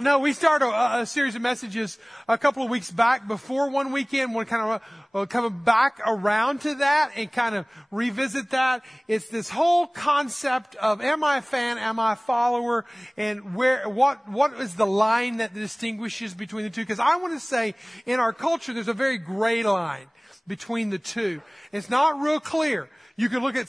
No, we started a, a, series of messages a couple of weeks back before one weekend. We're kind of uh, coming back around to that and kind of revisit that. It's this whole concept of am I a fan, am I a follower, and where, what, what is the line that distinguishes between the two? Because I want to say in our culture there's a very gray line between the two. It's not real clear. You could look at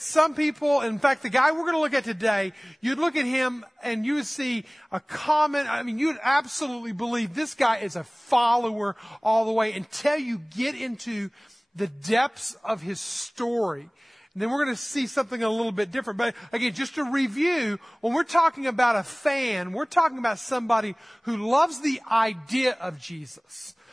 some people, in fact, the guy we're going to look at today, you'd look at him and you would see a common, I mean, you'd absolutely believe this guy is a follower all the way until you get into the depths of his story. And then we're going to see something a little bit different. But again, just to review, when we're talking about a fan, we're talking about somebody who loves the idea of Jesus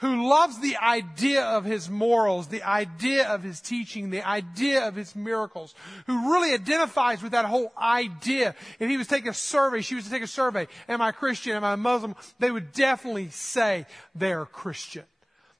who loves the idea of his morals, the idea of his teaching, the idea of his miracles, who really identifies with that whole idea. If he was taking a survey, she was to take a survey, am I Christian, am I Muslim? They would definitely say they're Christian.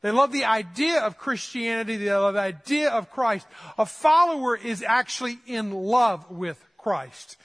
They love the idea of Christianity. They love the idea of Christ. A follower is actually in love with Christ.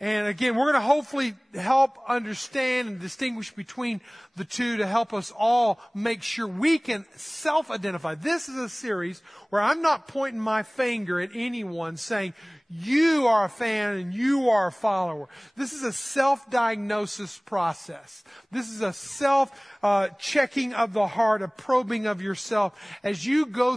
And again, we're going to hopefully help understand and distinguish between the two to help us all make sure we can self-identify. This is a series where I'm not pointing my finger at anyone saying, you are a fan and you are a follower. This is a self-diagnosis process. This is a self-checking uh, of the heart, a probing of yourself as you go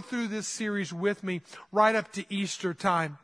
through this series with me right up to Easter time.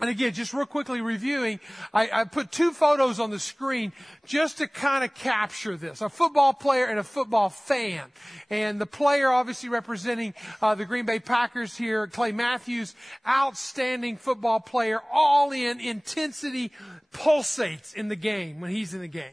And again, just real quickly reviewing, I, I, put two photos on the screen just to kind of capture this. A football player and a football fan. And the player obviously representing uh, the Green Bay Packers here, Clay Matthews, outstanding football player, all in intensity, pulsates in the game when he's in the game.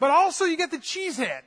But also you get the cheesehead,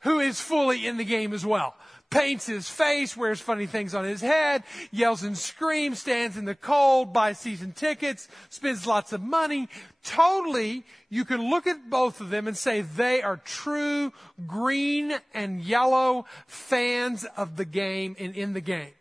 who is fully in the game as well paints his face, wears funny things on his head, yells and screams, stands in the cold, buys season tickets, spends lots of money. Totally, you can look at both of them and say they are true green and yellow fans of the game and in the game.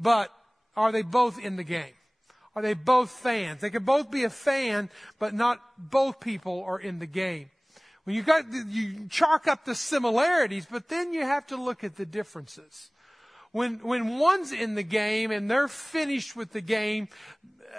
But are they both in the game? Are they both fans? They could both be a fan, but not both people are in the game. You got, you chalk up the similarities, but then you have to look at the differences. When, when one's in the game and they're finished with the game,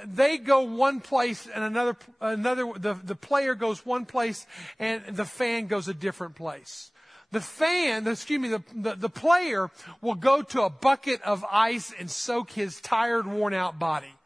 they go one place and another, another, the, the player goes one place and the fan goes a different place. The fan, excuse me, the, the, the player will go to a bucket of ice and soak his tired, worn out body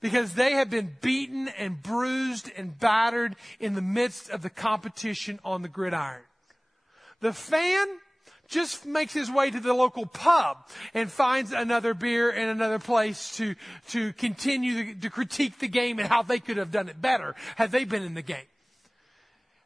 because they have been beaten and bruised and battered in the midst of the competition on the gridiron. The fan just makes his way to the local pub and finds another beer and another place to, to continue to critique the game and how they could have done it better had they been in the game.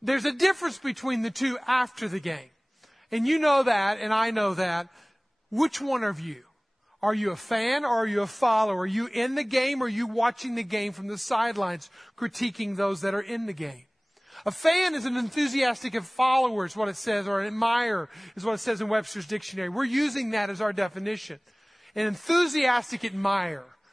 There's a difference between the two after the game. And you know that, and I know that. Which one of you are you a fan or are you a follower? Are you in the game or are you watching the game from the sidelines, critiquing those that are in the game? A fan is an enthusiastic follower, is what it says, or an admirer is what it says in Webster's dictionary. We're using that as our definition. An enthusiastic admirer.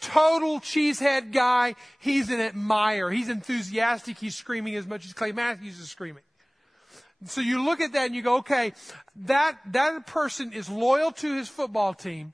Total cheesehead guy, he's an admirer. He's enthusiastic, he's screaming as much as Clay Matthews is screaming. So you look at that and you go, okay, that, that person is loyal to his football team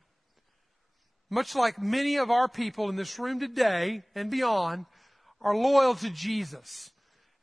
much like many of our people in this room today and beyond, are loyal to Jesus.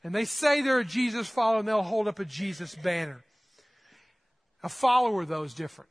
And they say they're a Jesus follower and they'll hold up a Jesus banner. A follower, though, is different.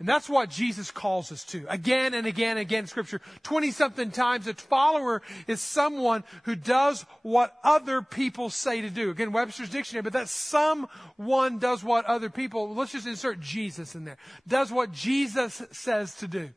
And that's what Jesus calls us to. Again and again and again in Scripture. 20 something times, a follower is someone who does what other people say to do. Again, Webster's dictionary, but that someone does what other people, let's just insert Jesus in there, does what Jesus says to do.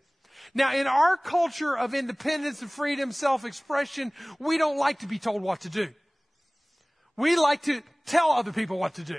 Now, in our culture of independence and freedom, self-expression, we don't like to be told what to do. We like to tell other people what to do.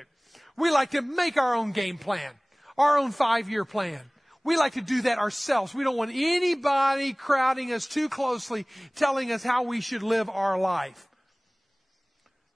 We like to make our own game plan, our own five-year plan. We like to do that ourselves. We don't want anybody crowding us too closely, telling us how we should live our life.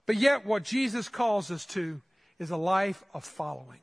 But yet, what Jesus calls us to is a life of following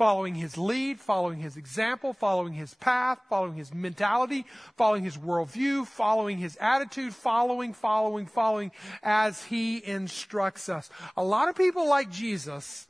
following his lead, following his example, following his path, following his mentality, following his worldview, following his attitude, following, following, following as he instructs us. A lot of people like Jesus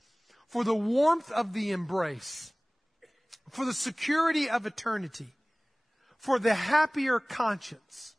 for the warmth of the embrace, for the security of eternity, for the happier conscience.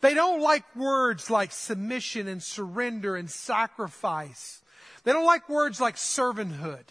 They don't like words like submission and surrender and sacrifice. They don't like words like servanthood.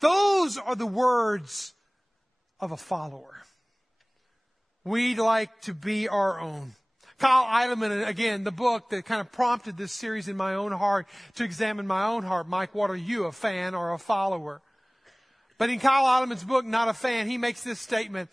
Those are the words of a follower. We'd like to be our own. Kyle Idleman, again, the book that kind of prompted this series in my own heart to examine my own heart. Mike, what are you, a fan or a follower? But in Kyle Idleman's book, Not a Fan, he makes this statement.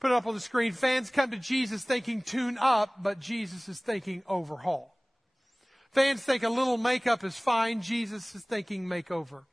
Put it up on the screen. Fans come to Jesus thinking tune up, but Jesus is thinking overhaul. Fans think a little makeup is fine. Jesus is thinking makeover.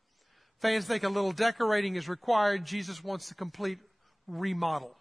Fans think a little decorating is required. Jesus wants the complete remodel.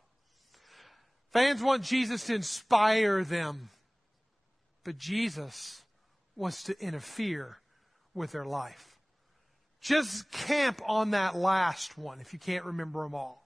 Fans want Jesus to inspire them, but Jesus wants to interfere with their life. Just camp on that last one if you can't remember them all.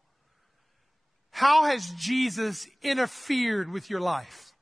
How has Jesus interfered with your life?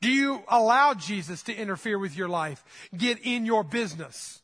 Do you allow Jesus to interfere with your life? Get in your business?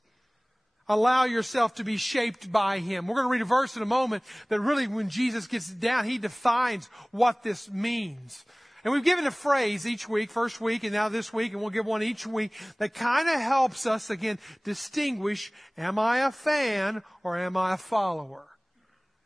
Allow yourself to be shaped by Him. We're going to read a verse in a moment that really, when Jesus gets down, He defines what this means. And we've given a phrase each week, first week and now this week, and we'll give one each week that kind of helps us, again, distinguish, am I a fan or am I a follower?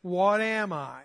What am I?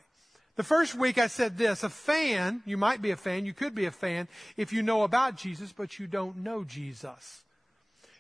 The first week I said this, a fan, you might be a fan, you could be a fan if you know about Jesus, but you don't know Jesus.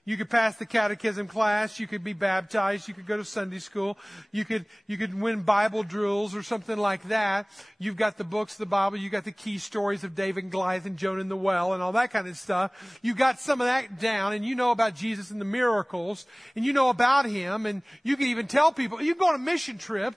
You could pass the catechism class. You could be baptized. You could go to Sunday school. You could, you could win Bible drills or something like that. You've got the books the Bible. You got the key stories of David and Goliath and Jonah in the well and all that kind of stuff. You got some of that down and you know about Jesus and the miracles and you know about him and you can even tell people, you go on a mission trip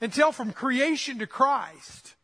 and tell from creation to Christ.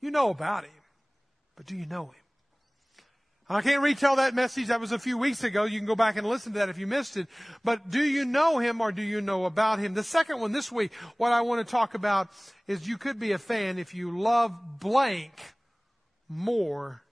You know about him, but do you know him? I can't retell that message. That was a few weeks ago. You can go back and listen to that if you missed it. But do you know him or do you know about him? The second one this week, what I want to talk about is you could be a fan if you love blank more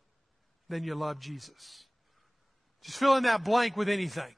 than you love Jesus. Just fill in that blank with anything.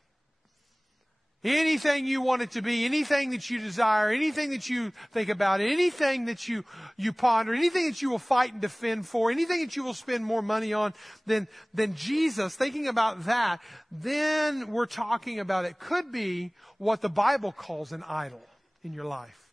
Anything you want it to be, anything that you desire, anything that you think about, anything that you, you ponder, anything that you will fight and defend for, anything that you will spend more money on than, than Jesus, thinking about that, then we're talking about it could be what the Bible calls an idol in your life.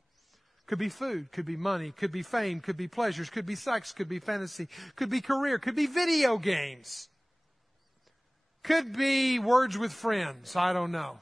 Could be food, could be money, could be fame, could be pleasures, could be sex, could be fantasy, could be career, could be video games, could be words with friends. I don't know.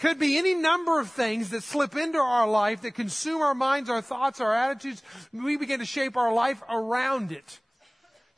Could be any number of things that slip into our life that consume our minds, our thoughts, our attitudes. We begin to shape our life around it.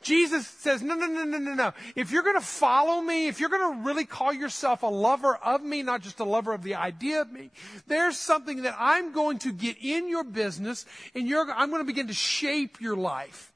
Jesus says, no, no, no, no, no, no. If you're going to follow me, if you're going to really call yourself a lover of me, not just a lover of the idea of me, there's something that I'm going to get in your business and I'm going to begin to shape your life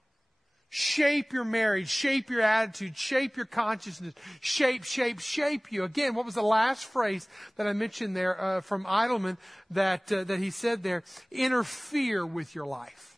shape your marriage, shape your attitude, shape your consciousness, shape, shape, shape you. Again, what was the last phrase that I mentioned there uh, from Idleman that uh, that he said there? Interfere with your life.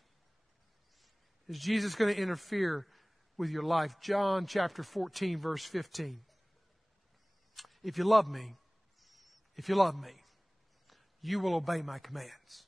Is Jesus going to interfere with your life? John chapter 14 verse 15. If you love me, if you love me, you will obey my commands.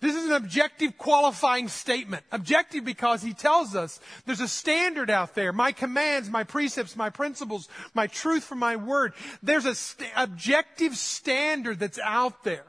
This is an objective qualifying statement. Objective because he tells us there's a standard out there. My commands, my precepts, my principles, my truth from my word. There's an st- objective standard that's out there.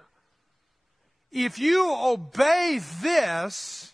If you obey this,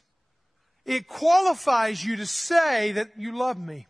it qualifies you to say that you love me.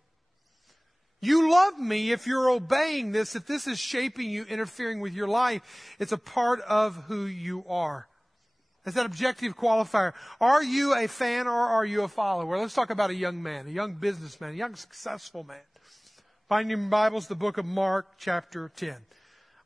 You love me if you're obeying this, if this is shaping you, interfering with your life. It's a part of who you are. That's that objective qualifier. Are you a fan or are you a follower? Let's talk about a young man, a young businessman, a young successful man. Find in your Bibles the book of Mark, chapter 10.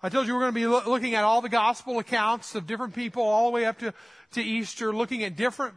I told you we're going to be lo- looking at all the gospel accounts of different people all the way up to, to Easter, looking at different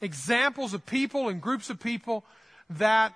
examples of people and groups of people that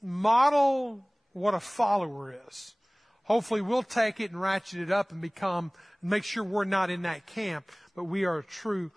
model what a follower is. Hopefully we'll take it and ratchet it up and become, and make sure we're not in that camp, but we are a true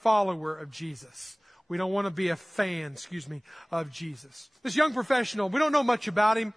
follower of Jesus. We don't want to be a fan, excuse me, of Jesus. This young professional, we don't know much about him.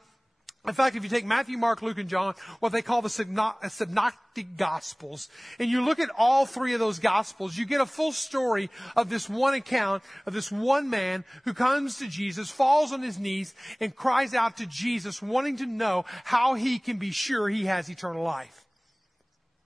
In fact, if you take Matthew, Mark, Luke, and John, what they call the uh, synoptic gospels, and you look at all three of those gospels, you get a full story of this one account of this one man who comes to Jesus, falls on his knees, and cries out to Jesus, wanting to know how he can be sure he has eternal life.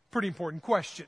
Pretty important question.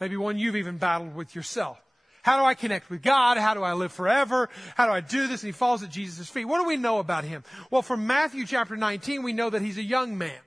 Maybe one you've even battled with yourself. How do I connect with God? How do I live forever? How do I do this? And he falls at Jesus' feet. What do we know about him? Well, from Matthew chapter 19, we know that he's a young man.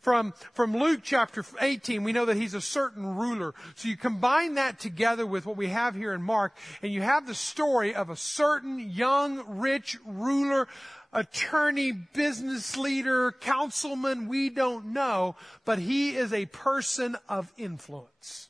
From, from Luke chapter 18, we know that he's a certain ruler. So you combine that together with what we have here in Mark, and you have the story of a certain young, rich ruler, attorney, business leader, councilman, we don't know, but he is a person of influence.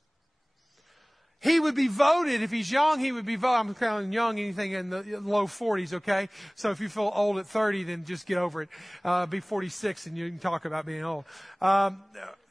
He would be voted, if he's young, he would be voted. I'm counting young, anything in the low 40s, okay? So if you feel old at 30, then just get over it. Uh, be 46 and you can talk about being old. Um,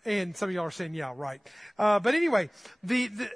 and some of y'all are saying, yeah, right. Uh, but anyway, the, the,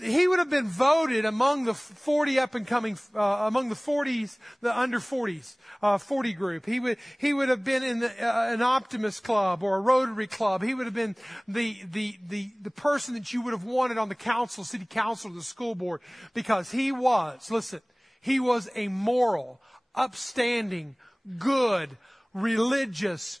he would have been voted among the 40 up and coming, uh, among the 40s, the under 40s, uh, 40 group. He would, he would have been in the, uh, an Optimist club or a Rotary club. He would have been the, the, the, the person that you would have wanted on the council, city council, the school board, because he was, listen, he was a moral, upstanding, good, religious,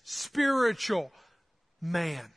spiritual man.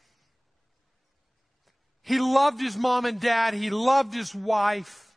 He loved his mom and dad. He loved his wife.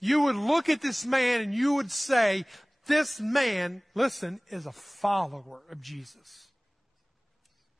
You would look at this man and you would say, this man, listen, is a follower of Jesus.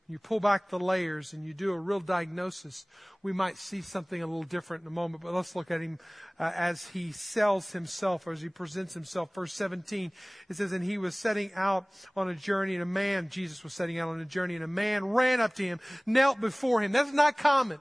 You pull back the layers and you do a real diagnosis, we might see something a little different in a moment, but let's look at him uh, as he sells himself or as he presents himself. Verse 17, it says, And he was setting out on a journey, and a man, Jesus was setting out on a journey, and a man ran up to him, knelt before him. That's not common.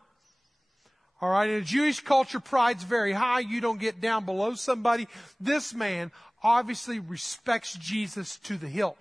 All right, in a Jewish culture, pride's very high. You don't get down below somebody. This man obviously respects Jesus to the hilt.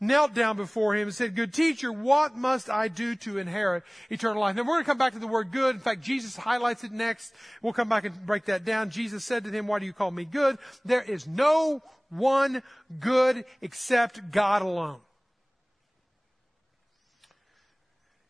Knelt down before him and said, Good teacher, what must I do to inherit eternal life? Now we're going to come back to the word good. In fact, Jesus highlights it next. We'll come back and break that down. Jesus said to him, Why do you call me good? There is no one good except God alone.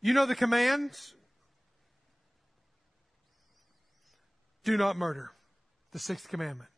You know the commands? Do not murder, the sixth commandment.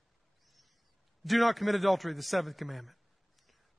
Do not commit adultery, the seventh commandment.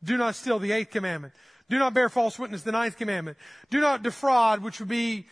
Do not steal, the eighth commandment. Do not bear false witness, the ninth commandment. Do not defraud, which would be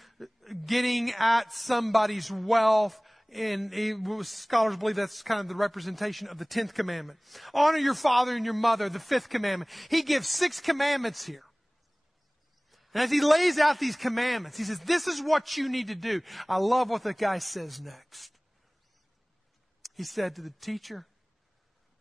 getting at somebody's wealth. And eh, scholars believe that's kind of the representation of the tenth commandment. Honor your father and your mother, the fifth commandment. He gives six commandments here. And as he lays out these commandments, he says, this is what you need to do. I love what the guy says next. He said to the teacher,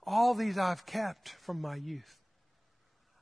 All these I've kept from my youth.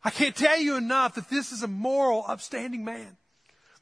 I can't tell you enough that this is a moral, upstanding man.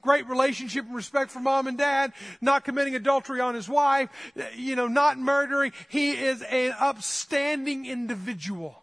Great relationship and respect for mom and dad, not committing adultery on his wife, you know, not murdering. He is an upstanding individual.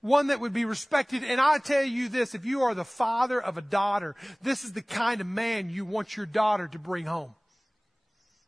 One that would be respected. And I tell you this, if you are the father of a daughter, this is the kind of man you want your daughter to bring home.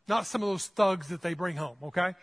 Not some of those thugs that they bring home, okay?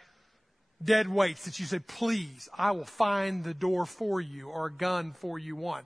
Dead weights that you say, please, I will find the door for you or a gun for you want.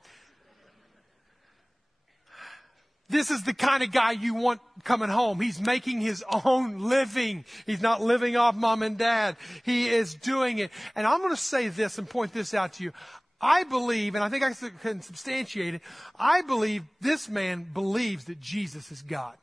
This is the kind of guy you want coming home. He's making his own living. He's not living off mom and dad. He is doing it. And I'm going to say this and point this out to you. I believe, and I think I can substantiate it, I believe this man believes that Jesus is God.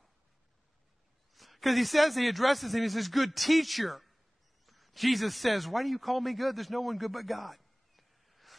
Because he says, he addresses him, he says, good teacher. Jesus says, Why do you call me good? There's no one good but God.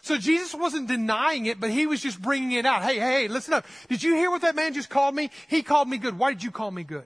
So Jesus wasn't denying it, but he was just bringing it out. Hey, hey, listen up. Did you hear what that man just called me? He called me good. Why did you call me good?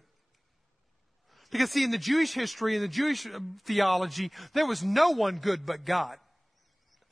Because see, in the Jewish history, in the Jewish uh, theology, there was no one good but God.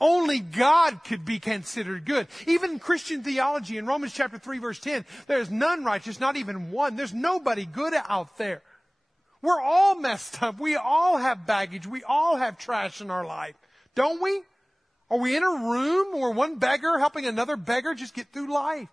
Only God could be considered good. Even in Christian theology, in Romans chapter 3 verse 10, there is none righteous, not even one. There's nobody good out there. We're all messed up. We all have baggage. We all have trash in our life. Don't we? Are we in a room where one beggar helping another beggar just get through life?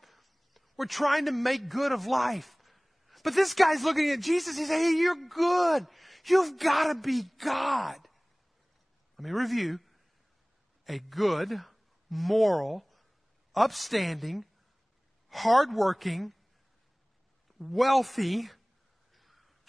We're trying to make good of life. But this guy's looking at Jesus. He's saying, hey, you're good. You've got to be God. Let me review. A good, moral, upstanding, hardworking, wealthy,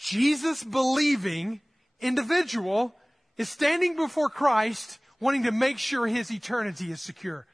Jesus believing individual is standing before Christ wanting to make sure his eternity is secure.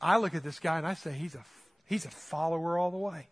I look at this guy and I say, he's a, he's a follower all the way.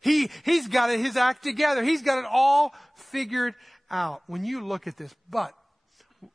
He, he's got his act together. He's got it all figured out. When you look at this, but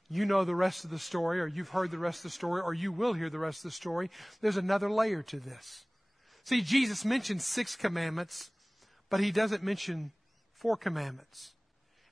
you know the rest of the story, or you've heard the rest of the story, or you will hear the rest of the story, there's another layer to this. See, Jesus mentions six commandments, but he doesn't mention four commandments.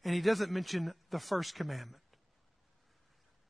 And he doesn't mention the first commandment.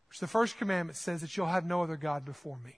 Which the first commandment says that you'll have no other God before me.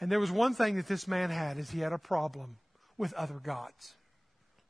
And there was one thing that this man had is he had a problem with other gods.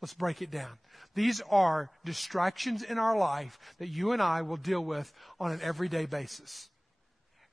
Let's break it down. These are distractions in our life that you and I will deal with on an everyday basis.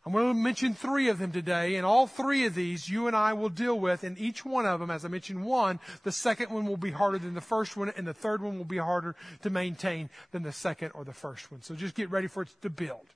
I'm going to mention three of them today, and all three of these you and I will deal with, and each one of them, as I mentioned one, the second one will be harder than the first one, and the third one will be harder to maintain than the second or the first one. So just get ready for it to build.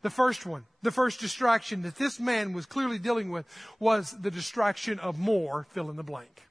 The first one, the first distraction that this man was clearly dealing with was the distraction of more, fill in the blank.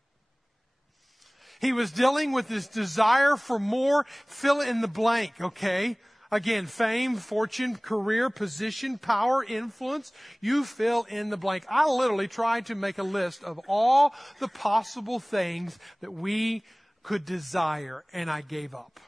He was dealing with this desire for more, fill in the blank, okay? Again, fame, fortune, career, position, power, influence. You fill in the blank. I literally tried to make a list of all the possible things that we could desire, and I gave up.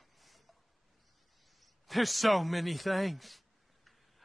There's so many things.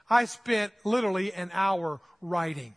I spent literally an hour writing,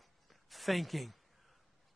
thinking,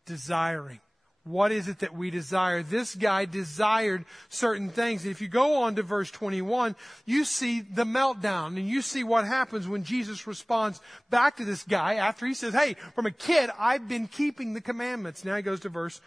desiring. What is it that we desire? This guy desired certain things. If you go on to verse 21, you see the meltdown and you see what happens when Jesus responds back to this guy after he says, Hey, from a kid, I've been keeping the commandments. Now he goes to verse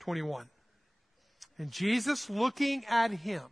21. And Jesus looking at him,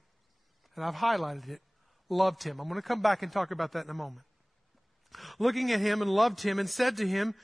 and I've highlighted it, loved him. I'm going to come back and talk about that in a moment. Looking at him and loved him and said to him,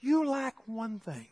You lack one thing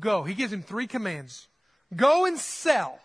Go. He gives him three commands. Go and sell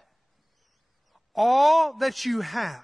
all that you have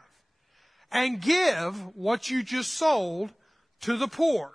and give what you just sold to the poor.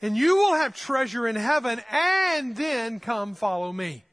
And you will have treasure in heaven and then come follow me.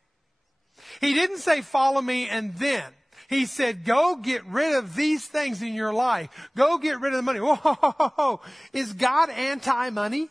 He didn't say follow me and then. He said, go get rid of these things in your life. Go get rid of the money. Whoa, is God anti-money?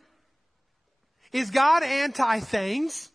Is God anti things?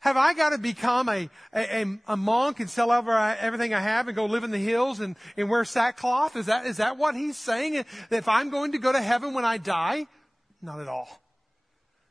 Have I got to become a, a, a, monk and sell over uh, everything I have and go live in the hills and, and wear sackcloth? Is that, is that what he's saying? That if I'm going to go to heaven when I die? Not at all.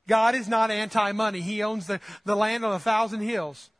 God is not anti-money. He owns the, the land on a thousand hills.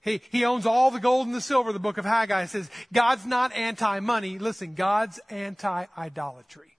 He, he owns all the gold and the silver, the book of Haggai says. God's not anti-money. Listen, God's anti-idolatry.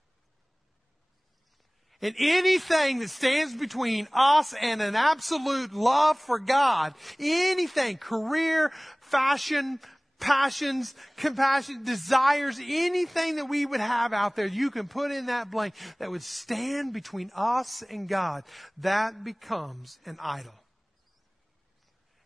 And anything that stands between us and an absolute love for God, anything, career, fashion, passions, compassion, desires, anything that we would have out there, you can put in that blank that would stand between us and God. That becomes an idol.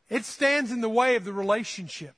It stands in the way of the relationship.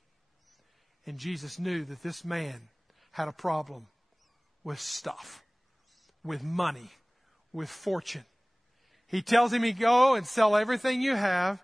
And Jesus knew that this man had a problem with stuff, with money with fortune. He tells him go and sell everything you have,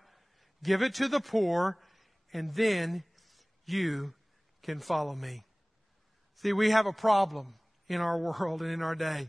give it to the poor, and then you can follow me. See, we have a problem in our world and in our day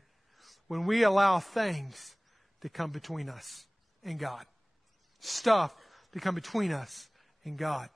when we allow things to come between us and God. Stuff to come between us and God.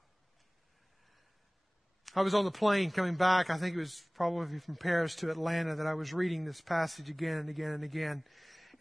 I was on the plane coming back. I think it was probably from Paris to Atlanta that I was reading this passage again and again and again.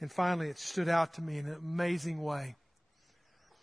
And finally, it stood out to me in an amazing way.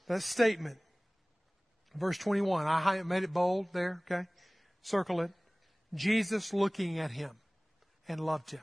That statement, verse 21, I made it bold there, okay? Circle it. Jesus looking at him and loved him.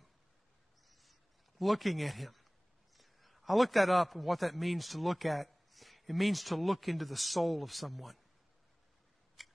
Looking at him. I looked that up and what that means to look at. It means to look into the soul of someone.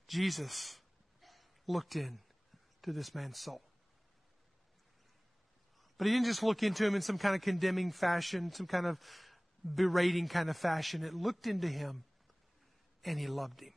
Jesus looked in to this man's soul. But he didn't just look into him in some kind of condemning fashion, some kind of berating kind of fashion. It looked into him and he loved him.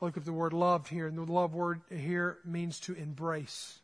Look at the word loved here, and the love word here means to embrace,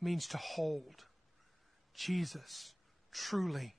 means to hold. Jesus truly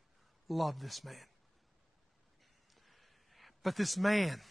loved this man. But this man,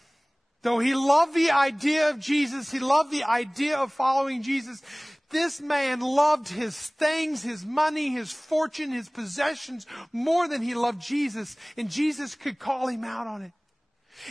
though he loved the idea of Jesus, he loved the idea of following Jesus, this man loved his things, his money, his fortune, his possessions more than he loved Jesus, and Jesus could call him out on it.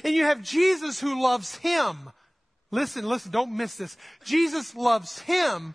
And you have Jesus who loves him. Listen, listen, don't miss this. Jesus loves him.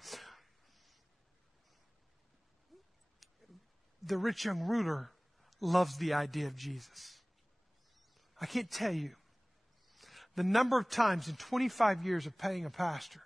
The rich young ruler loves the idea of Jesus. I can't tell you the number of times in 25 years of paying a pastor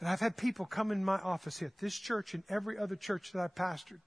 that I've had people come in my office here this church and every other church that I've pastored,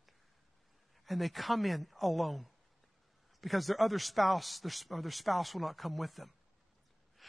and they come in alone because their other spouse their, or their spouse will not come with them.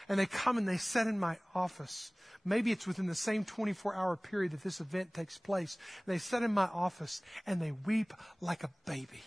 And they come and they sit in my office. Maybe it's within the same 24 hour period that this event takes place. They sit in my office and they weep like a baby.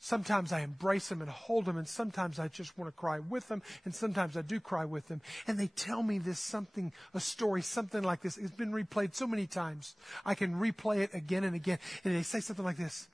Sometimes I embrace them and hold them, and sometimes I just want to cry with them, and sometimes I do cry with them. And they tell me this something, a story, something like this. It's been replayed so many times. I can replay it again and again. And they say something like this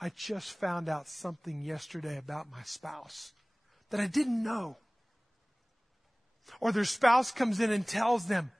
I just found out something yesterday about my spouse that I didn't know. Or their spouse comes in and tells them,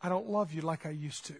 I don't love you like I used to.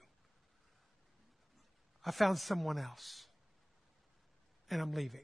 I found someone else. And I'm leaving.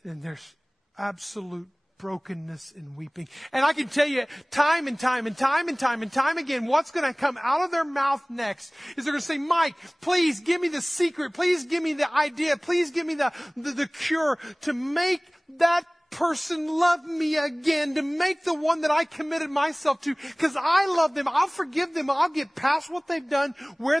And there's absolute brokenness and weeping. And I can tell you time and time and time and time and time again, what's going to come out of their mouth next is they're going to say, Mike, please give me the secret. Please give me the idea. Please give me the, the, the cure to make that person love me again, to make the one that I committed myself to, because I love them. I'll forgive them. I'll get past what they've done, where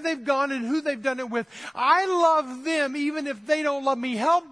they've gone, and who they've done it with. I love them even if they don't love me. Help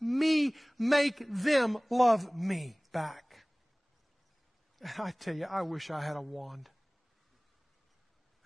me make them love me back. And I tell you, I wish I had a wand.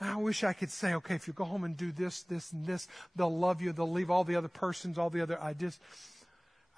I wish I could say, okay, if you go home and do this, this, and this, they'll love you. They'll leave all the other persons, all the other ideas.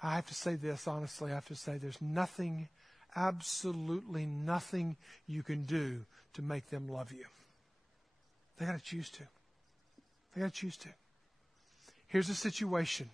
I have to say this honestly. I have to say there's nothing, absolutely nothing you can do to make them love you. They got to choose to. They got to choose to. Here's a situation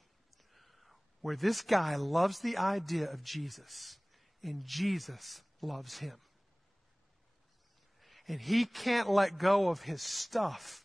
where this guy loves the idea of Jesus, and Jesus loves him. And he can't let go of his stuff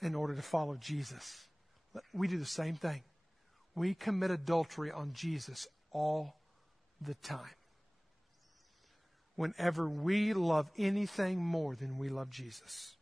in order to follow Jesus. We do the same thing. We commit adultery on Jesus all the time. Whenever we love anything more than we love Jesus.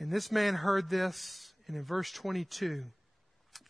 And this man heard this, and in verse 22,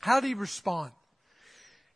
how did he respond?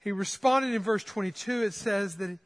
He responded in verse 22, it says that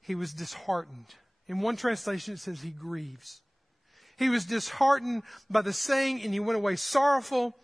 he was disheartened. In one translation, it says he grieves. He was disheartened by the saying, and he went away sorrowful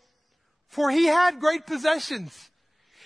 for he had great possessions.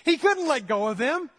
He couldn't let go of them.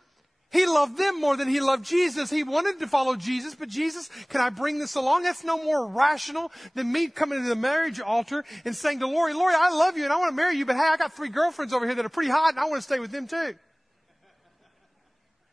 He loved them more than he loved Jesus. He wanted to follow Jesus, but Jesus, can I bring this along? That's no more rational than me coming to the marriage altar and saying to Lori, Lori, I love you and I want to marry you, but hey, I got three girlfriends over here that are pretty hot and I want to stay with them too.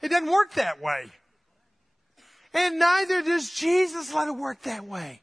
It doesn't work that way. And neither does Jesus let it work that way.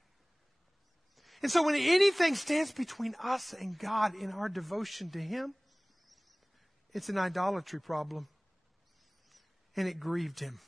And so when anything stands between us and God in our devotion to Him, it's an idolatry problem. And it grieved him.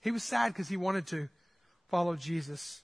He was sad because he wanted to follow Jesus,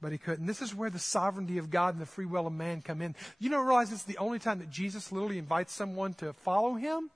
but he couldn't. This is where the sovereignty of God and the free will of man come in. You don't realize it's the only time that Jesus literally invites someone to follow him,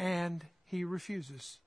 and he refuses.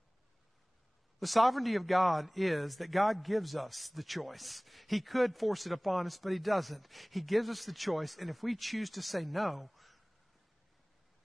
The sovereignty of God is that God gives us the choice. He could force it upon us, but He doesn't. He gives us the choice, and if we choose to say no,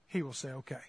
He will say, okay.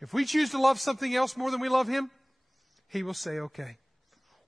If we choose to love something else more than we love Him, He will say, okay.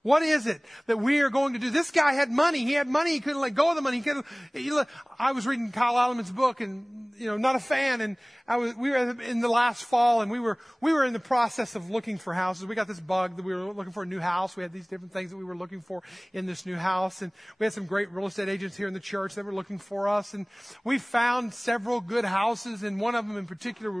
What is it that we are going to do? This guy had money. He had money. He couldn't let go of the money. He couldn't, he, I was reading Kyle Idleman's book and, you know, not a fan. And I was, we were in the last fall and we were, we were in the process of looking for houses. We got this bug that we were looking for a new house. We had these different things that we were looking for in this new house. And we had some great real estate agents here in the church that were looking for us. And we found several good houses. And one of them in particular, we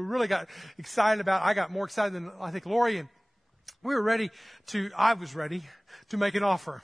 really got excited about. I got more excited than I think Lori and we were ready to, I was ready to make an offer.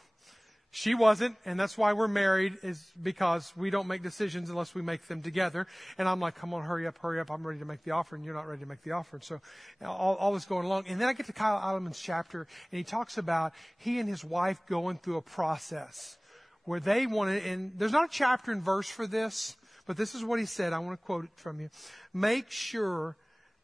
She wasn't, and that's why we're married, is because we don't make decisions unless we make them together. And I'm like, come on, hurry up, hurry up. I'm ready to make the offer, and you're not ready to make the offer. And so all, all this going along. And then I get to Kyle Idleman's chapter, and he talks about he and his wife going through a process where they wanted, and there's not a chapter and verse for this, but this is what he said. I want to quote it from you. Make sure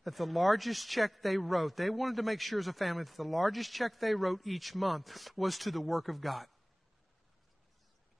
that the largest check they wrote, they wanted to make sure as a family that the largest check they wrote each month was to the work of God.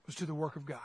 Was to the work of God.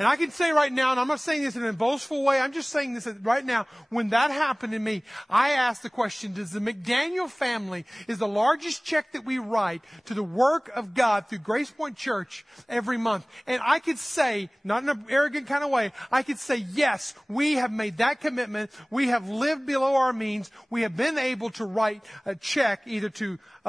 And I can say right now, and I'm not saying this in a boastful way, I'm just saying this right now, when that happened to me, I asked the question, does the McDaniel family is the largest check that we write to the work of God through Grace Point Church every month? And I could say, not in an arrogant kind of way, I could say, yes, we have made that commitment. We have lived below our means. We have been able to write a check either to uh,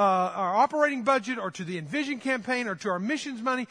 our operating budget or to the Envision campaign or to our missions money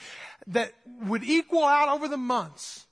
that would equal out over the months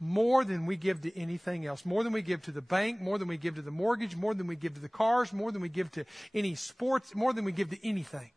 more than we give to anything else, more than we give to the bank, more than we give to the mortgage, more than we give to the cars, more than we give to any sports, more than we give to anything.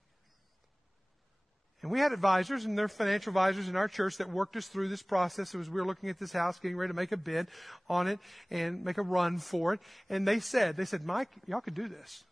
And we had advisors and their financial advisors in our church that worked us through this process as we were looking at this house, getting ready to make a bid on it and make a run for it. And they said, they said, Mike, y'all could do this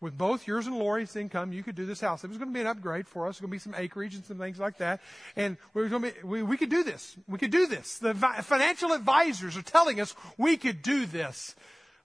with both yours and Lori's income, you could do this house. It was going to be an upgrade for us. It was going to be some acreage and some things like that. And we, were going to be, we, we could do this. We could do this. The financial advisors are telling us we could do this.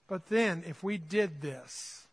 But then, if we did this,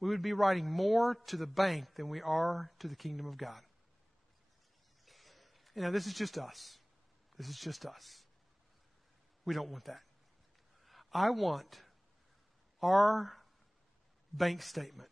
we would be writing more to the bank than we are to the kingdom of God. You know, this is just us. This is just us. We don't want that. I want our bank statement.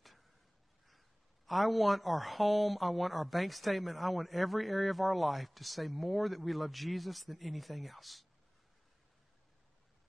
I want our home, I want our bank statement, I want every area of our life to say more that we love Jesus than anything else.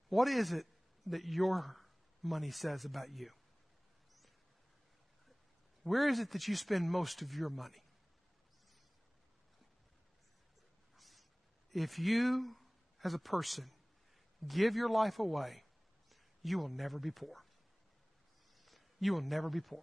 What is it that your money says about you? Where is it that you spend most of your money? If you, as a person, give your life away, you will never be poor you will never be poor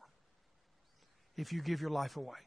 if you give your life away.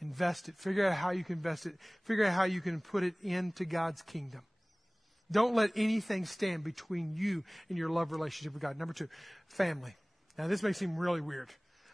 Invest it. Figure out how you can invest it. Figure out how you can put it into God's kingdom. Don't let anything stand between you and your love relationship with God. Number two, family. Now, this may seem really weird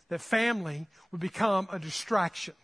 that family would become a distraction.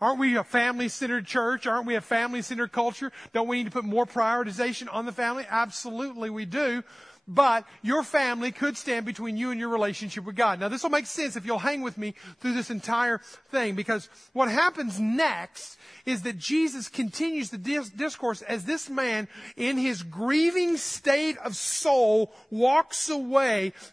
Aren't we a family centered church? Aren't we a family centered culture? Don't we need to put more prioritization on the family? Absolutely, we do but your family could stand between you and your relationship with God. Now, this will make sense if you'll hang with me through this entire thing, because what happens next is that Jesus continues the dis- discourse as this man, in his grieving state of soul, walks away.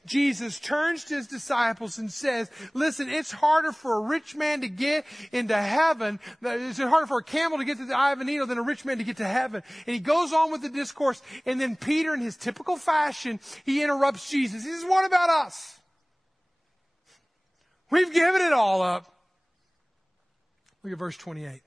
Jesus turns to his disciples and says, Listen, it's harder for a rich man to get into heaven. Is it harder for a camel to get to the eye of a needle than a rich man to get to heaven. And he goes on with the discourse, and then Peter, in his typical fashion, he interrupts Jesus. He says, What about us? We've given it all up. Look at verse 28.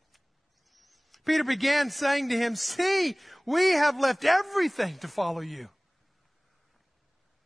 Peter began saying to him, See, we have left everything to follow you.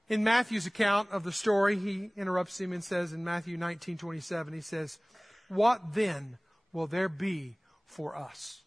In Matthew's account of the story, he interrupts him and says in Matthew 19 27, he says, What then will there be for us?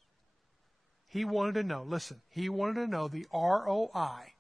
He wanted to know, listen, he wanted to know the ROI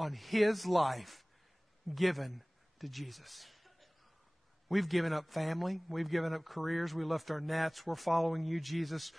on his life given to Jesus. We've given up family. We've given up careers. We left our nets. We're following you, Jesus.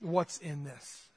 What's in this?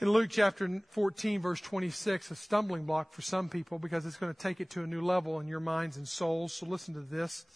In Luke chapter 14, verse 26, a stumbling block for some people because it's going to take it to a new level in your minds and souls. So listen to this.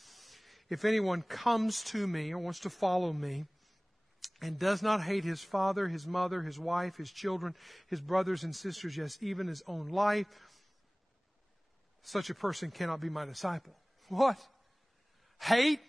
If anyone comes to me or wants to follow me, and does not hate his father, his mother, his wife, his children, his brothers and sisters, yes, even his own life, such a person cannot be my disciple. What? hate,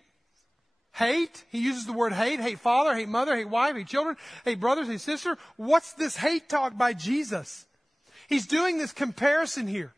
hate. He uses the word hate, hate father, hate mother, hate wife, hate children, hate brothers, hate sister. What's this hate talk by Jesus? He's doing this comparison here.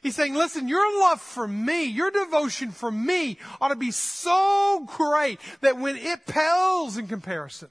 He's saying, listen, your love for me, your devotion for me ought to be so great that when it pales in comparison,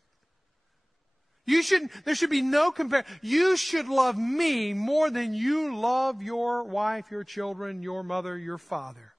you should, there should be no compare. You should love me more than you love your wife, your children, your mother, your father.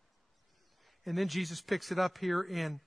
And then Jesus picks it up here in,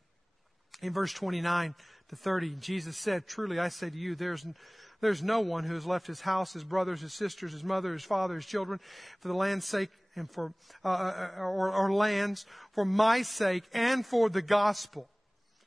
in verse 29 to 30. Jesus said, Truly I say to you, there's, there's no one who has left his house, his brothers, his sisters, his mother, his father, his children, for the land's sake and for, uh, uh, uh, or, or lands for my sake and for the gospel.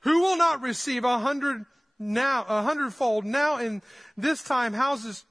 Who will not receive a hundred now, a hundredfold now in this time houses,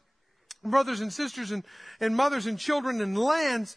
brothers and sisters and, and mothers and children and lands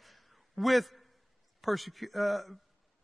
with persecu- uh,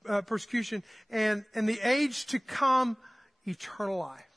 uh, persecution and, and the age to come eternal life.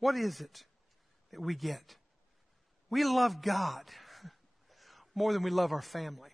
What is it that we get? We love God more than we love our family.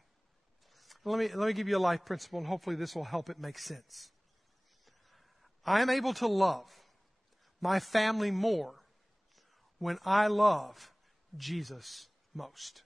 Let me, let me give you a life principle, and hopefully this will help it make sense. I am able to love my family more when I love Jesus most.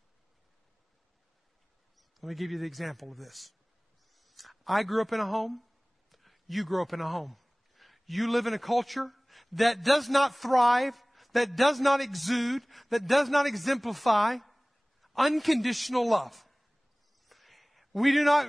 Let me give you the example of this. I grew up in a home. You grew up in a home. You live in a culture that does not thrive, that does not exude, that does not exemplify unconditional love. We do not,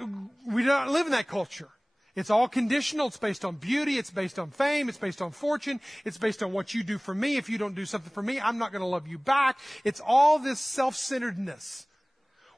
we do not live in that culture. It's all conditional. It's based on beauty. It's based on fame. It's based on fortune. It's based on what you do for me. If you don't do something for me, I'm not going to love you back. It's all this self-centeredness.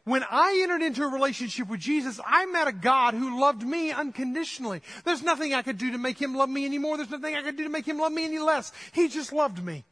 When I entered into a relationship with Jesus, I met a God who loved me unconditionally. There's nothing I could do to make him love me anymore. There's nothing I could do to make him love me any less. He just loved me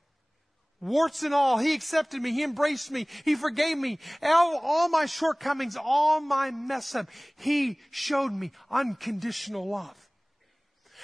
warts and all. He accepted me. He embraced me. He forgave me. All, all my shortcomings, all my mess up. He showed me unconditional love.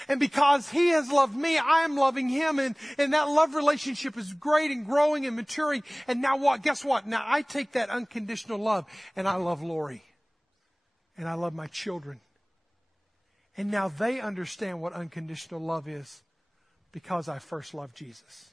And because he has loved me, I am loving him. And, and that love relationship is great and growing and maturing. And now what? Guess what? Now I take that unconditional love and I love Lori. And I love my children. And now they understand what unconditional love is because I first loved Jesus.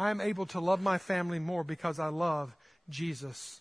I am able to love my family more because I love Jesus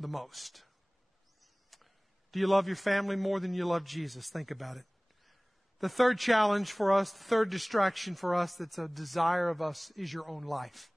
the most. Do you love your family more than you love Jesus? Think about it. The third challenge for us, the third distraction for us that's a desire of us is your own life.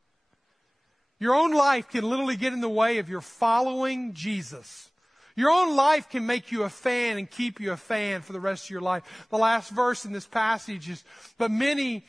Your own life can literally get in the way of your following Jesus. Your own life can make you a fan and keep you a fan for the rest of your life. The last verse in this passage is, but many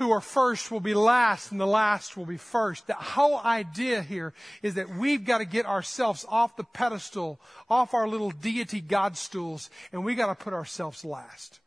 who are first will be last and the last will be first. The whole idea here is that we've got to get ourselves off the pedestal, off our little deity God stools, and we got to put ourselves last.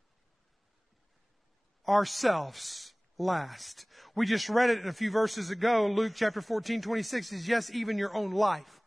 Ourselves last. We just read it a few verses ago. Luke chapter 14, 26 is yes, even your own life.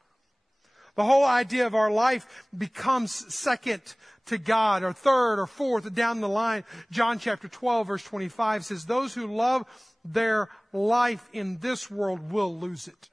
The whole idea of our life becomes second to God or third or fourth down the line. John chapter 12 verse 25 says, those who love their life in this world will lose it.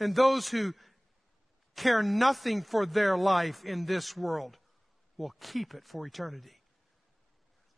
And those who care nothing for their life in this world will keep it for eternity.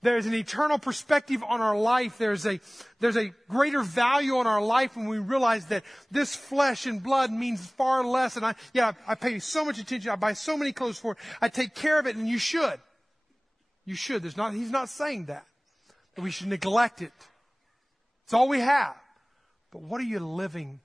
There's an eternal perspective on our life. There's a, there's a greater value on our life when we realize that this flesh and blood means far less. And I, yeah, I pay so much attention. I buy so many clothes for it. I take care of it and you should. You should. There's not, he's not saying that. That we should neglect it. It's all we have. But what are you living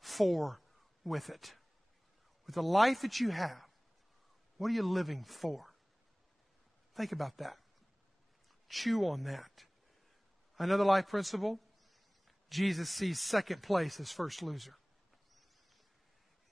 for with it? With the life that you have, what are you living for? Think about that. Chew on that. Another life principle Jesus sees second place as first loser.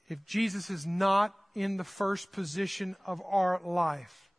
If Jesus is not in the first position of our life,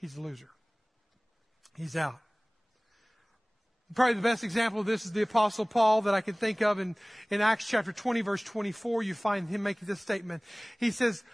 he's a loser. He's out. Probably the best example of this is the Apostle Paul that I can think of in, in Acts chapter 20, verse 24. You find him making this statement. He says,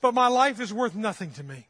But my life is worth nothing to me.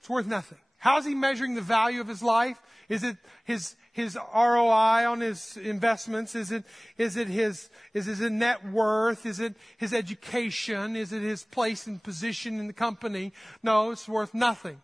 It's worth nothing. How's he measuring the value of his life? Is it his, his ROI on his investments? Is it, is it his, is it his net worth? Is it his education? Is it his place and position in the company? No, it's worth nothing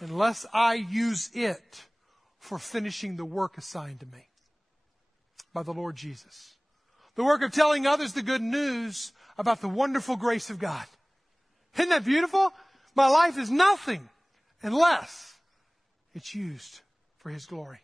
unless I use it for finishing the work assigned to me by the Lord Jesus. The work of telling others the good news about the wonderful grace of God. Isn't that beautiful? My life is nothing unless it's used for His glory,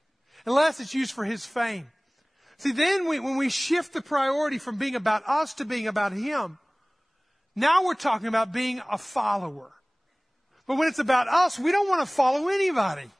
unless it's used for His fame. See, then we, when we shift the priority from being about us to being about Him, now we're talking about being a follower. But when it's about us, we don't want to follow anybody.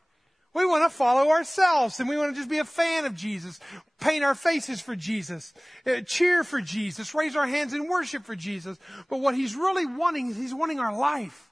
We want to follow ourselves and we want to just be a fan of Jesus, paint our faces for Jesus, uh, cheer for Jesus, raise our hands in worship for Jesus. But what he's really wanting is he's wanting our life,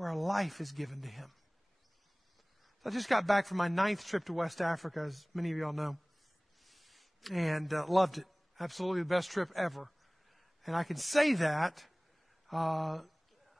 where a life is given to him. I just got back from my ninth trip to West Africa, as many of y'all know, and uh, loved it. Absolutely the best trip ever. And I can say that. Uh,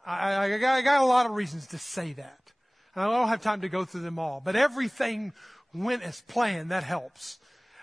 I, I, got, I got a lot of reasons to say that. And I don't have time to go through them all, but everything went as planned. That helps.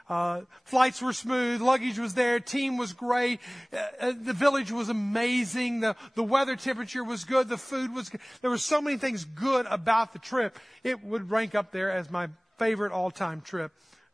Uh, flights were smooth, luggage was there, team was great, uh, uh, the village was amazing, the, the weather temperature was good, the food was good. There were so many things good about the trip. It would rank up there as my favorite all-time trip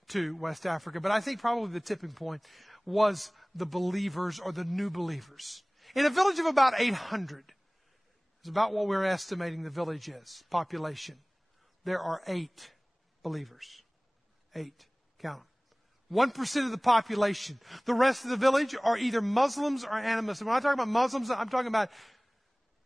to West Africa. But I think probably the tipping point was the believers or the new believers. In a village of about 800, it's about what we're estimating the village is, population. There are eight believers. Eight. Count them. 1% of the population. The rest of the village are either Muslims or animists. And when I talk about Muslims, I'm talking about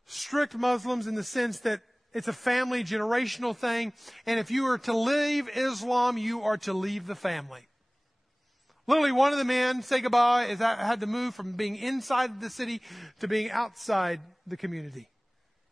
strict Muslims in the sense that it's a family generational thing. And if you are to leave Islam, you are to leave the family. Literally, one of the men, say goodbye, is that had to move from being inside the city to being outside the community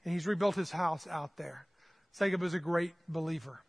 and he's rebuilt his house out there. Segub was a great believer.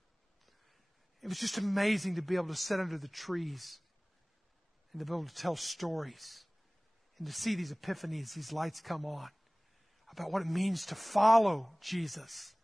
It was just amazing to be able to sit under the trees and to be able to tell stories and to see these epiphanies, these lights come on about what it means to follow Jesus.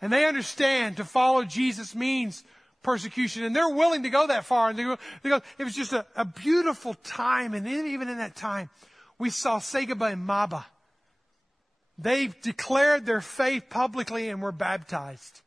And they understand to follow Jesus means persecution, and they're willing to go that far. And they go, they go it was just a, a beautiful time, and even in that time, we saw Segaba and Maba they declared their faith publicly and were baptized.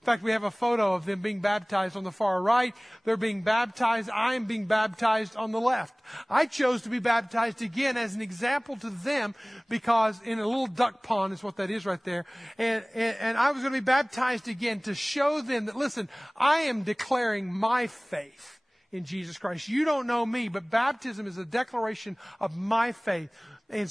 In fact, we have a photo of them being baptized on the far right. They're being baptized. I am being baptized on the left. I chose to be baptized again as an example to them because in a little duck pond is what that is right there. And, and, and I was going to be baptized again to show them that, listen, I am declaring my faith in Jesus Christ. You don't know me, but baptism is a declaration of my faith. And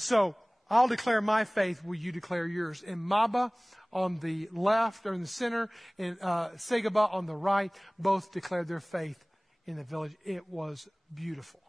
so I'll declare my faith. Will you declare yours? In Maba on the left or in the center, and uh, Segaba on the right, both declared their faith in the village. It was beautiful.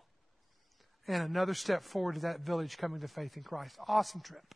And another step forward to that village coming to faith in Christ. Awesome trip.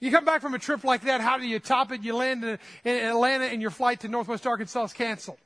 You come back from a trip like that, how do you top it? You land in, in Atlanta and your flight to Northwest Arkansas is canceled.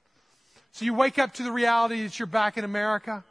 So you wake up to the reality that you're back in America.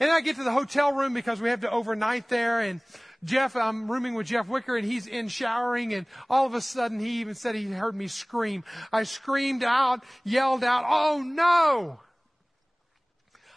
And I get to the hotel room because we have to overnight there and Jeff, I'm rooming with Jeff Wicker and he's in showering and all of a sudden he even said he heard me scream. I screamed out, yelled out, oh no!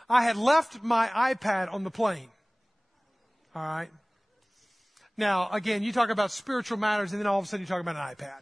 I had left my iPad on the plane. All right. Now, again, you talk about spiritual matters and then all of a sudden you talk about an iPad.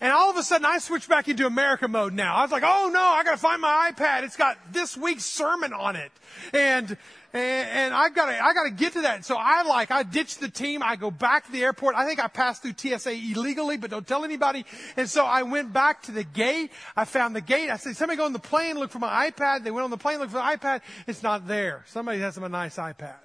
And all of a sudden I switched back into America mode now. I was like, oh no, I gotta find my iPad. It's got this week's sermon on it. And, and, and I've gotta, I gotta get to that. So I like, I ditch the team. I go back to the airport. I think I passed through TSA illegally, but don't tell anybody. And so I went back to the gate. I found the gate. I said, somebody go on the plane, look for my iPad. They went on the plane, look for the iPad. It's not there. Somebody has them a nice iPad.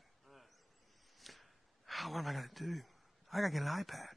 Oh, what am I gonna do? I gotta get an iPad.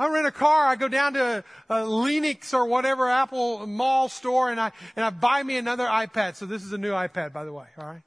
I rent a car, I go down to uh, a Lenox or whatever Apple mall store and I, and I buy me another iPad. So this is a new iPad, by the way, alright?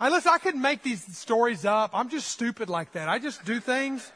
I listen, I couldn't make these stories up. I'm just stupid like that. I just do things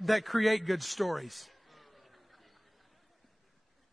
that create good stories.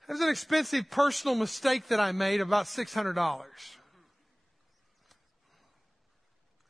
It was an expensive personal mistake that I made, about $600.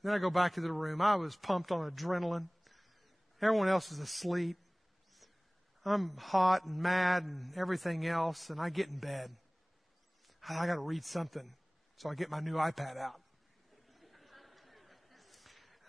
Then I go back to the room. I was pumped on adrenaline. Everyone else is asleep. I'm hot and mad and everything else, and I get in bed. I got to read something. So I get my new iPad out.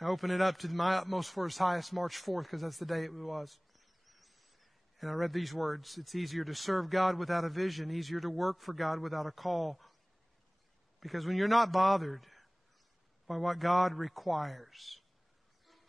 I open it up to my utmost for his highest, March 4th, because that's the day it was. And I read these words It's easier to serve God without a vision, easier to work for God without a call. Because when you're not bothered by what God requires,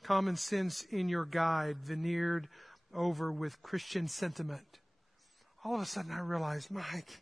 common sense in your guide, veneered over with Christian sentiment, all of a sudden I realized, Mike,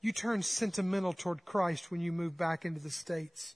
you turned sentimental toward Christ when you moved back into the States.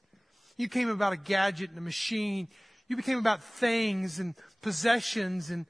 You came about a gadget and a machine. You became about things and possessions and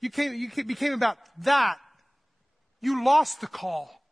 you came, you became about that. You lost the call.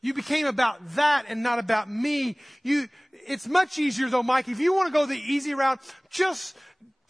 You became about that and not about me. You, it's much easier though, Mike, if you want to go the easy route, just,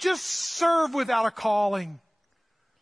just serve without a calling.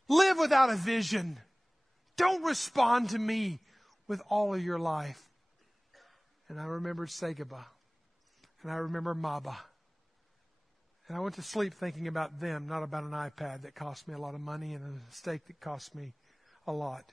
Live without a vision. Don't respond to me with all of your life. And I remembered Segaba. And I remember Maba. And I went to sleep thinking about them, not about an iPad that cost me a lot of money and a steak that cost me a lot.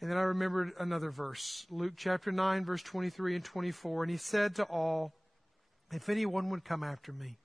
And then I remembered another verse, Luke chapter 9, verse 23 and 24. And he said to all, If anyone would come after me,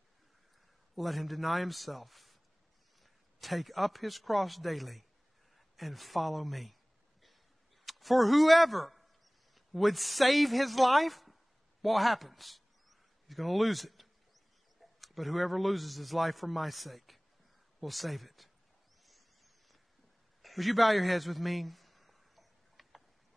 let him deny himself, take up his cross daily, and follow me. For whoever would save his life, what happens? He's going to lose it. But whoever loses his life for my sake will save it. Would you bow your heads with me?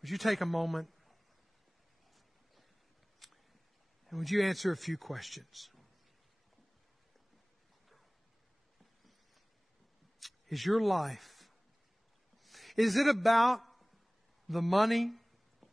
Would you take a moment? And would you answer a few questions? Is your life, is it about the money,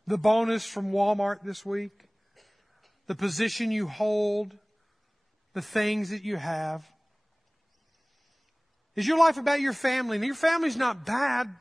the bonus from Walmart this week, the position you hold, the things that you have? Is your life about your family? And your family's not bad.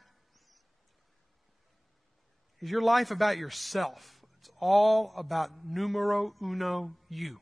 Is your life about yourself? It's all about numero uno you.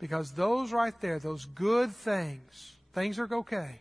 Because those right there, those good things, things are okay.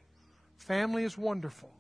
Family is wonderful.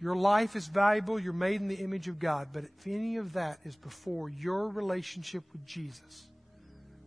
Your life is valuable. You're made in the image of God. But if any of that is before your relationship with Jesus,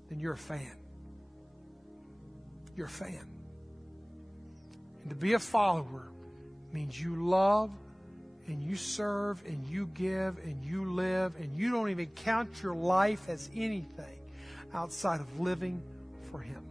then you're a fan. You're a fan. And to be a follower means you love and you serve and you give and you live and you don't even count your life as anything outside of living for Him.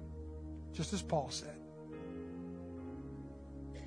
Just as Paul said.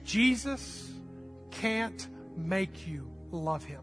Jesus can't make you love him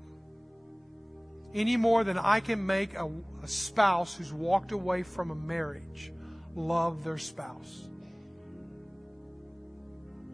any more than I can make a, a, spouse who's walked away from a marriage love their spouse.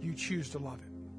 You choose to love him.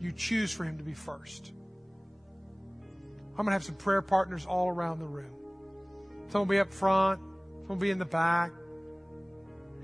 You choose for him to be first. I'm going to have some prayer partners all around the room. Some will be up front, some will be in the back.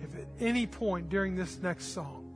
If at any point during this next song,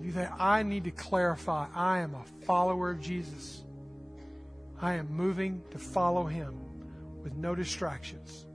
if you think, I need to clarify, I am a follower of Jesus, I am moving to follow him with no distractions,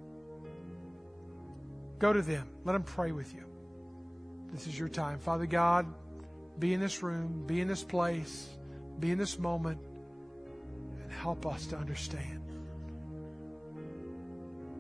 go to them. Let them pray with you. This is your time. Father God, be in this room, be in this place, be in this moment, and help us to understand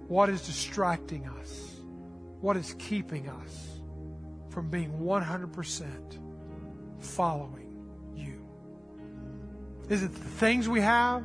what is distracting us, what is keeping us from being 100% following you? Is it the things we have,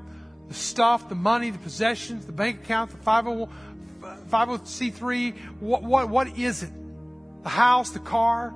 the stuff, the money, the possessions, the bank account, the 50C3? What, what, what is it? The house, the car?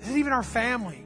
Is it even our family?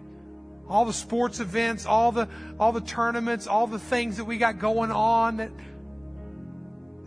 All the sports events, all the, all the tournaments, all the things that we got going on that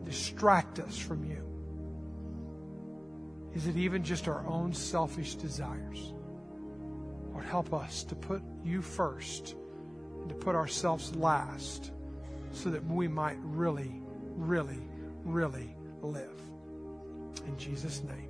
distract us from you? Is it even just our own selfish desires? Lord, help us to put you first and to put ourselves last so that we might really, really, really live. In Jesus' name,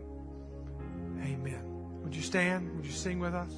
amen. Would you stand? Would you sing with us?